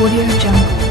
我的人这样